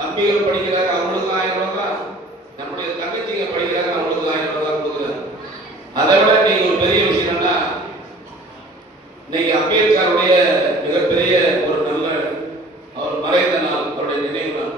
தம்பிகள் படிக்கிறாங்க அவங்களுக்கு ஆயிரம் ரூபாய். தான் நம்முடைய தங்கச்சிங்க படிக்கிறாங்க அவங்களுக்கு ஆயிரம் ரூபாய் தான் கொடுக்குறாங்க. அதை விட நீங்க ஒரு பெரிய விஷயம் இன்னைக்கு அம்பேத்கருடைய மிகப்பெரிய ஒரு நல்ல அவர் மறைந்த நாள் அவருடைய நினைவு நாள்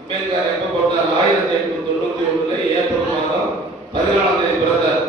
அம்பேத்கர் எப்ப பிறந்தார் ஆயிரத்தி எட்நூத்தி தொண்ணூத்தி ஒண்ணுல ஏப்ரல் மாதம் பதினாலாம் தேதி பிறந்தார்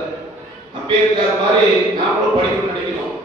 அம்பேத்கர் மாதிரி நாமளும் படிக்கணும்னு நினைக்கணும்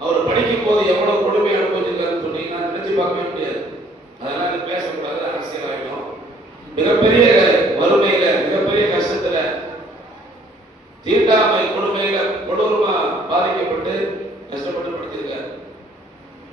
அவர் படிக்கும் போது எவ்வளவு கொடுமை அனுபவிச்சிருக்காருன்னு சொன்னீங்கன்னா நினைச்சு பார்க்கவே முடியாது அதெல்லாம் இது பேசக்கூடாது அரசியல் ஆகிடும் மிகப்பெரிய வறுமையில மிகப்பெரிய கஷ்டத்துல தீண்டாமை கொடுமையில கொடூரமா பாதிக்கப்பட்டு கஷ்டப்பட்டு படுத்திருக்கார்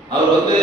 அவர் வந்து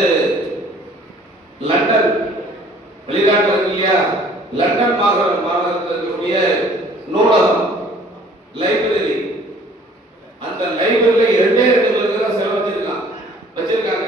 லண்டன் வெளிநாட்டில் இல்லையா? லண்டன் மாகாண மாநகரத்தில் இருக்கக்கூடிய நூலகம் லைப்ரரி. அந்த லைப்ரரியில இரண்டே ரெண்டு பேருக்கு தான் செலவு வச்சிருக்கான். வச்சிருக்காங்க.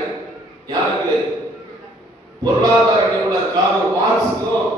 யாருக்கு? பொருளாதார நிபுணர் கார்ல் மார்க்ஸுக்கும்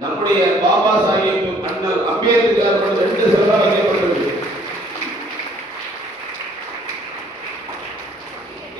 நம்முடைய பாபா சாஹிப் அண்ணல் அம்பேத்கர் ரெண்டு சிறப்பாக வைக்கப்பட்டிருக்கு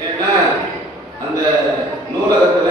ஏன்னா அந்த நூலகத்துல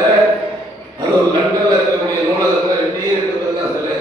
அது ஒரு லண்டன்ல இருக்கக்கூடிய நூலகத்துல ரெண்டே ரெண்டு பேர் தான் சிலை.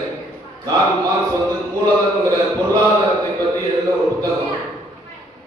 கார்ல் மார்க்ஸ் வந்து மூலதனங்கிற பொருளாதாரத்தை பற்றி எழுத ஒரு புத்தகம்.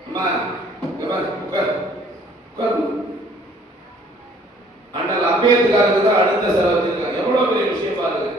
அம்மா உட்கார் உட்கார். அண்ணல் அம்பேத்கருக்கு தான் அடுத்த சிறப்பு. எவ்வளவு பெரிய விஷயம் பாருங்க.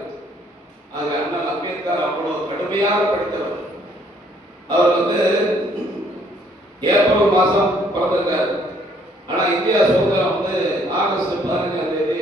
ஆக அண்ணல் அம்பேத்கர் அவ்வளவு கடுமையாக படித்தவர். அவர் வந்து ஏப்ரல் மாசம் பிறந்திருக்கார். ஆனா இந்தியா சுதந்திரம் வந்து ஆகஸ்ட் பதினஞ்சாம் தேதி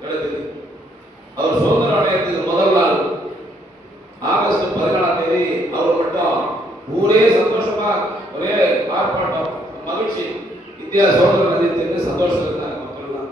கிடைச்சது அவர் சுதந்திரம் அடையறதுக்கு முதல் நாள். ஆகஸ்ட் பதினாலாம் தேதி அவர் மட்டும் ஊரே சந்தோஷமா ஒரே ஆர்ப்பாட்டம் மகிழ்ச்சி. இந்தியா சுதந்திரம் அடைஞ்சு சந்தோஷம் இருந்தாங்க மக்கள்லாம்.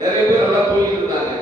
நிறைய பேர் நல்லா தூங்கிட்டு இருந்தாங்க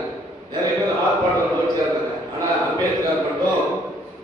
நிறைய பேர் ஆர்ப்பாட்டம் மகிழ்ச்சியா இருந்தாங்க ஆனா அம்பேத்கர் மட்டும்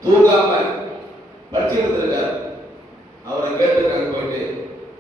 தூங்காம படிச்சுட்டு இருந்திருக்காரு அவரை கேட்டிருக்காங்க போயிட்டு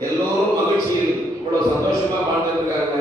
எல்லோரும் மகிழ்ச்சியில் இவ்வளவு சந்தோஷமா வாழ்ந்துருக்காங்க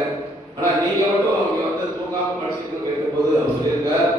ஆனா நீங்க மட்டும் அவங்க வந்து தூங்காம படிச்சுட்டு கேட்கும் போது அவர் சொல்லியிருக்கார்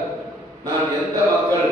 நான் எந்த மக்கள்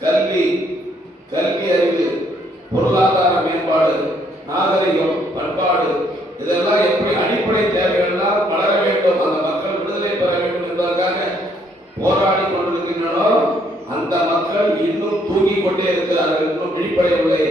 கல்வி கல்வி அறிவு பொருளாதார மேம்பாடு நாகரிகம் பண்பாடு இதெல்லாம் எப்படி அடிப்படை தேவைகள்லாம் வளர வேண்டும் அந்த மக்கள் விடுதலை பெற வேண்டும் என்பதற்காக போராடி கொண்டிருக்கின்றனோ அந்த மக்கள் இன்னும் தூங்கிக் கொண்டே இருக்கிறார்கள் இன்னும் விழிப்படையவில்லை.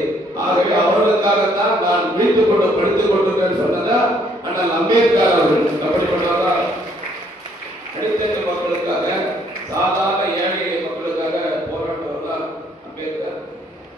ஆகவே அவர்களுக்காகத்தான் நான் விழித்துக் கொண்டு படித்துக் கொண்டிருக்கேன் சொன்னதா? அண்ணல் அம்பேத்கர் அவர்கள். அப்படிப்பட்டவரா அடித்தட்டு மக்களுக்காக சாதாரண ஏழை மக்களுக்காக போராட்டவர் தான் அம்பேத்கர்.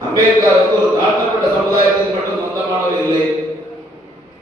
அம்பேத்கருக்கு ஒரு தாழ்த்தப்பட்ட சமுதாயத்துக்கு மட்டும் சொந்தமானவர் இல்லை.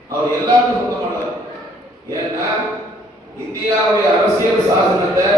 அவர் எல்லாருக்கும் சொந்தமானவர். ஏன்னா இந்தியாவுடைய அரசியல் சாசனத்தை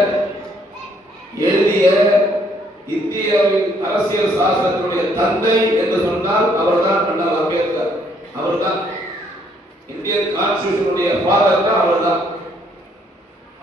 அரசியல் சாசனத்தினுடைய தந்தை என்று சொன்னால் அவர்தான் அண்ணல் அம்பேத்கர். அவர்தான். இந்தியன் கான்ஸ்டியூஷனுடைய ஃபாதர் தான் அவர்தான்.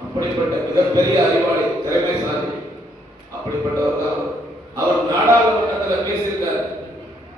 அப்படிப்பட்ட மிகப்பெரிய அறிவாளி திறமைசாலி. அப்படிப்பட்டவர் தான் அவர். நாடாளுமன்றத்தில் பேசியிருக்கார்.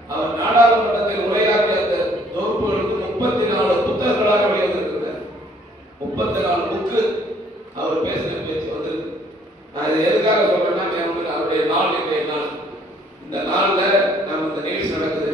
அவர் நாடாளுமன்றத்தில் உரையாற்றிய அந்த தொகுப்புகளுக்கு முப்பத்தி நாலு புத்தகங்களாக வெளிவந்திருக்கிறார் முப்பத்தி நாலு புக்கு அவர் பேசின பேச்சு வந்திருக்கு. நான் இதை எதுக்காக சொல்றேன்னா அவருடைய நாள் இன்றைய நாள். இந்த நாள்ல நம்ம இந்த நிகழ்ச்சி நடக்குது.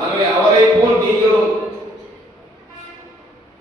ஆகவே அவரை போல் நீங்களும்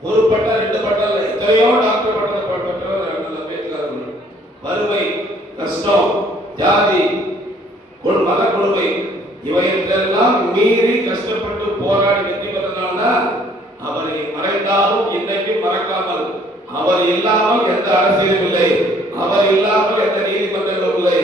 ஒரு பட்டம் ரெண்டு பட்டம் எத்தனையோ டாக்டர் பட்டம் பட்டம் அம்பேத்கர் வறுமை கஷ்டம் ஜாதி மத கொடுமை இவையெல்லாம் மீறி கஷ்டப்பட்டு போராடி வெற்றி பெற்றனால்தான் அவரை மறைந்தாலும் இன்னைக்கும் மறக்காமல் அவர் இல்லாமல் எந்த அரசியலும் இல்லை. அவர் இல்லாமல் எந்த நீதிமன்றங்களும் இல்லை.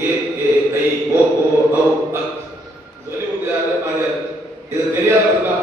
ஏ ஏ ஐ ஓ ஓ ஔ அக் சொல்லி கொடுக்கிறாரு வாத்தியார் இது தெரியாதவர்களா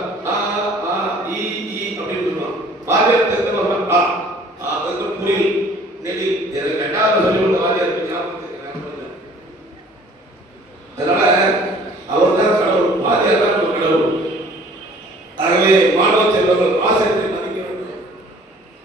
அப்படின்னு சொல்லுவான். வாத்தியார் தெரிந்தவர்கள் ஆ. ஆ வந்து புரியும் அதனால அவர் தான் கடவுள். வாத்தியார் தான் ஒரு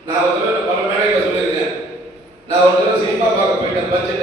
நான் ஒரு தடவை பல மேடைகளை சொல்லியிருக்கேன். நான் ஒரு தடவை சினிமா பார்க்க போயிட்டேன். பட்ஜெட்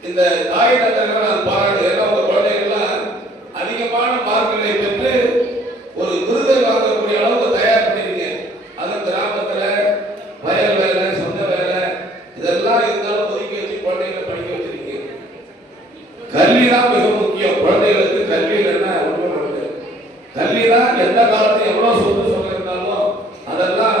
தள்ளி தான் எந்த காலத்தில் எவ்வளோ சொத்து சொல்லியிருந்தாலும் அதெல்லாம்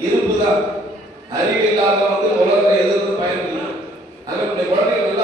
இருப்பு தான் அறிவு இல்லாதவங்க உலகத்தை எதிர்த்து பயன்படுத்தணும் அதனுடைய குழந்தைகள்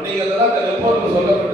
அப்படிங்கிறதெல்லாம் அந்த வெப்பம்னு சொல்லப்படும்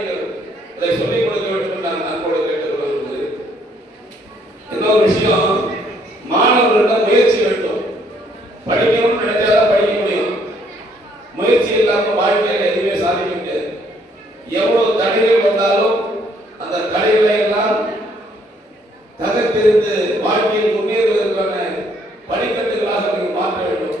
வித்தியாசத்தை நீங்க மாற்ற வேண்டும்.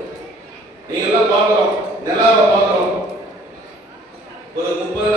நீங்க எல்லாம் பார்க்கிறோம் நிலாவை பார்க்கிறோம் ஒரு முப்பது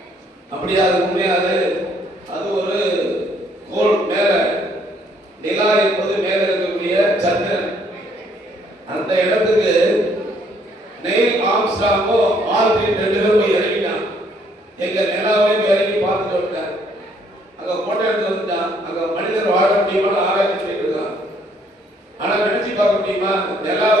de.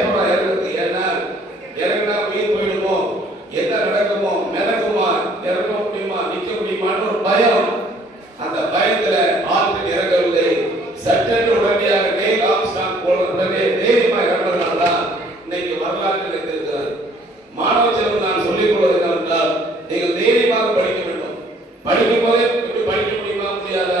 படிக்கும் போதே இப்படி படிக்க முடியுமா முடியாதா?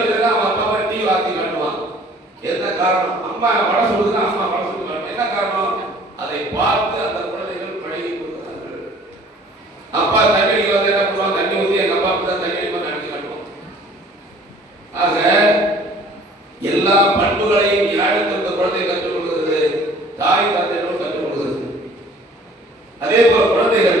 அதே போல குழந்தைகள்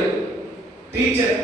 டீச்சர்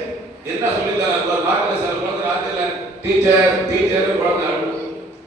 என்ன சொல்லித்தராங்க ஒரு நாட்டில் சில குழந்தை ராத்திரில டீச்சர் டீச்சர் குழந்தை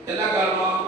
என்ன காரணம்?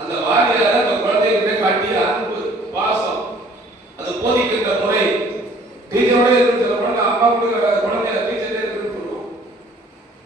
அந்த வாரியார் அந்த குழந்தைகளே காட்டிய அன்பு பாசம் அது போதிக்கின்ற முறை டீச்சரோட இருக்கிற குழந்தை அப்பா கொடுக்குற குழந்தைய டீச்சரே இருக்குன்னு சொல்லுவோம்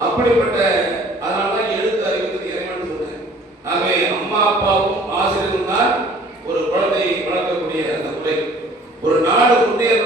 அப்படிப்பட்ட அதனாலதான் எழுத்து அறிவுக்கு இறைவன் சொன்னேன் ஆகவே அம்மா அப்பாவும் ஆசிரியரும் தான் ஒரு குழந்தையை வளர்க்கக்கூடிய அந்த முறை. ஒரு நாடு முன்னேற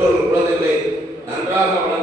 பெற்றோர் குழந்தைகளை நன்றாக வளர்த்து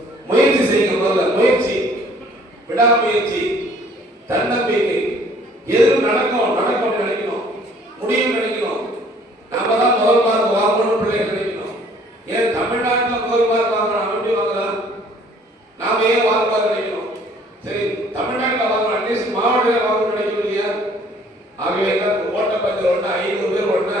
பக்கத்தில் ஒன்று ஐநூறு பேர் ஒன்றா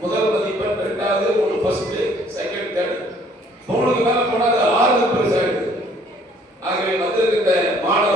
முதல் மதிப்பெண் ரெண்டாவது ஒன்று ஃபர்ஸ்ட் செகண்ட் தேர்ட் மூணுக்கு மேலே போனால் ஆறுதல் பெருசாகிடுது ஆகவே வந்திருக்கின்ற மாணவர்